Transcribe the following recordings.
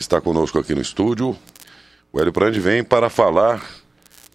está conosco aqui no estúdio. O Hélio Prandi vem para falar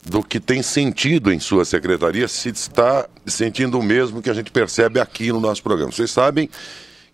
do que tem sentido em sua secretaria, se está sentindo o mesmo que a gente percebe aqui no nosso programa. Vocês sabem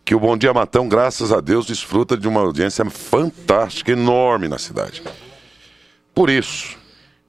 que o Bom Dia Matão, graças a Deus, desfruta de uma audiência fantástica, enorme na cidade. Por isso,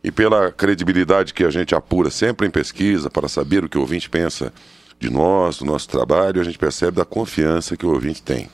e pela credibilidade que a gente apura sempre em pesquisa para saber o que o ouvinte pensa de nós, do nosso trabalho, a gente percebe da confiança que o ouvinte tem.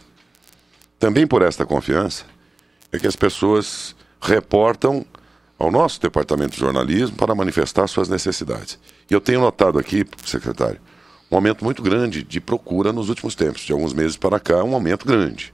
Também por esta confiança é que as pessoas reportam ao nosso departamento de jornalismo para manifestar suas necessidades. E eu tenho notado aqui, secretário, um aumento muito grande de procura nos últimos tempos. De alguns meses para cá, um aumento grande.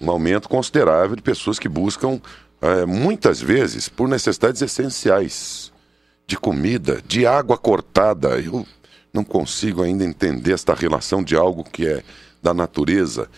Um aumento considerável de pessoas que buscam, é, muitas vezes, por necessidades essenciais de comida, de água cortada. Eu não consigo ainda entender esta relação de algo que é da natureza,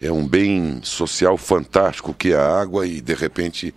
é um bem social fantástico que é a água e, de repente,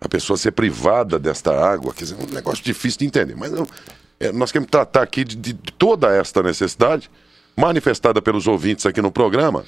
a pessoa ser privada desta água, quer dizer, é um negócio difícil de entender. Mas não, é, nós queremos tratar aqui de, de, toda esta necessidade manifestada pelos ouvintes aqui no programa.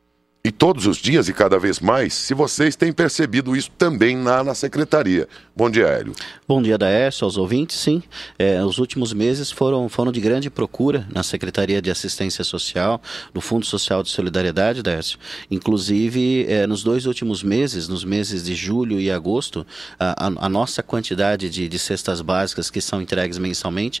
E todos os dias e cada vez mais, se vocês têm percebido isso também na, na secretaria. Bom dia, Hélio. Bom dia, Daércio, aos ouvintes, sim. É, os últimos meses foram, foram de grande procura na Secretaria de Assistência Social, no Fundo Social de Solidariedade, Daércio. Inclusive, é, nos dois últimos meses, nos meses de julho e agosto, a, a, a nossa quantidade de, de cestas básicas que são entregues mensalmente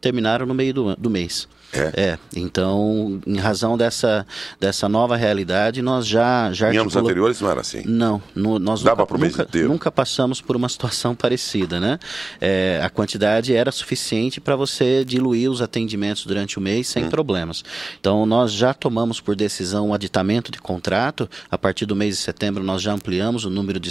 terminaram no meio do, do mês. É. é. Então, em razão dessa, dessa nova realidade, nós já já em anos anteriores não era assim. Não, no, nós dava mês nunca, inteiro. Nunca passamos por uma situação parecida, né? É, a quantidade era suficiente para você diluir os atendimentos durante o mês sem hum. problemas. Então, nós já tomamos por decisão o aditamento de contrato. A partir do mês de setembro, nós já ampliamos o número de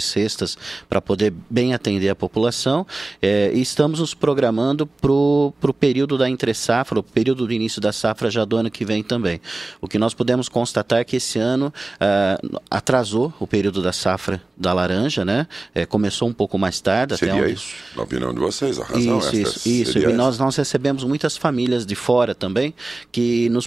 cestas para poder bem atender a população é, e estamos nos programando para o período da entre safra, o período do início início da safra já do ano que vem também. O que nós podemos constatar é que esse ano uh, atrasou o período da safra da laranja, né? É, começou um pouco mais tarde. Seria até onde... isso, na opinião de vocês, a razão isso, isso, isso. E nós, nós recebemos muitas famílias de fora também que nos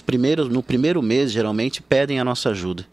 primeiros, no primeiro mês geralmente pedem a nossa ajuda.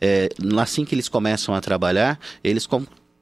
É, assim que eles começam a trabalhar, eles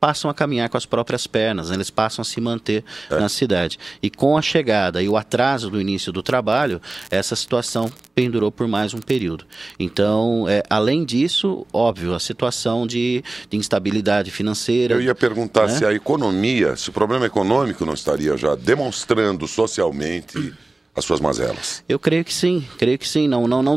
passam a caminhar com as próprias pernas, né? eles passam a se manter é. na cidade. E com a chegada e o atraso do início do trabalho, essa situação pendurou por mais um período. Então, é, além disso, óbvio, a situação de, de instabilidade financeira. Eu ia perguntar né? se a economia, se o problema econômico não estaria já demonstrando socialmente as suas mazelas? Eu creio que sim, creio que sim. Não, não, não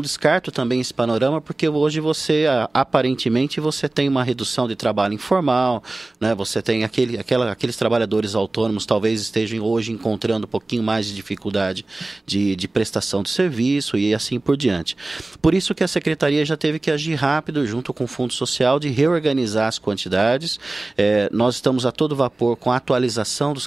descarto também esse panorama, porque hoje você, aparentemente, você tem uma redução de trabalho informal, né? você tem aquele, aquela, aqueles trabalhadores autônomos talvez estejam hoje encontrando um pouquinho mais de dificuldade de, de prestação de serviço e assim por diante. Por isso que a Secretaria já teve que agir rápido, junto com o Fundo Social, de reorganizar as quantidades. É, nós estamos a todo vapor com a atualização dos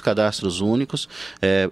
cadastros únicos. É,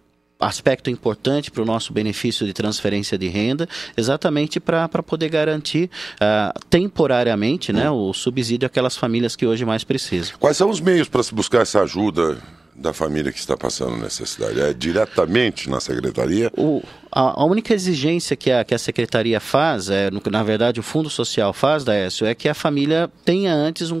aspecto importante para o nosso benefício de transferência de renda, exatamente para poder garantir uh, temporariamente né, o subsídio àquelas famílias que hoje mais precisam. Quais são os meios para se buscar essa ajuda da família que está passando necessidade? É diretamente na secretaria? O, a, a, única exigência que a, que a secretaria faz, é, no, na verdade o Fundo Social faz, Daécio, é que a família tenha antes um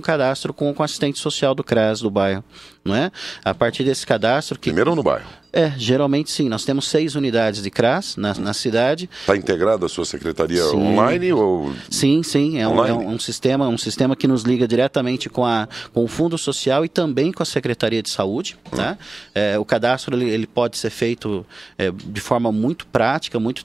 cadastro com, com o assistente social do CRAS do bairro. Não é? A partir desse cadastro que... Primeiro no bairro? É, geralmente sim. Nós temos seis unidades de CRAS na, na cidade. Está integrada a sua secretaria sim. online ou Sim, sim. É um, é um, sistema, um sistema que nos liga diretamente com, a, com o Fundo Social e também com a Secretaria de Saúde. Hum. Né? É, o cadastro ele, ele, pode ser feito é, de forma muito prática, muito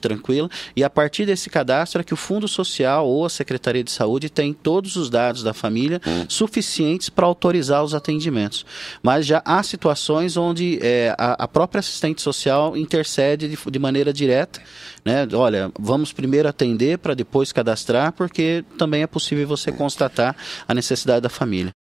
tranquila. E a partir desse cadastro é que o Fundo Social ou a Secretaria de Saúde tem todos os dados da família hum. suficientes para autorizar os atendimentos. Mas já há situações onde é, a, a própria assistente social intercede de, de maneira direta, né? Olha, vamos primeiro atender para depois cadastrar, porque também é possível você constatar a necessidade da família.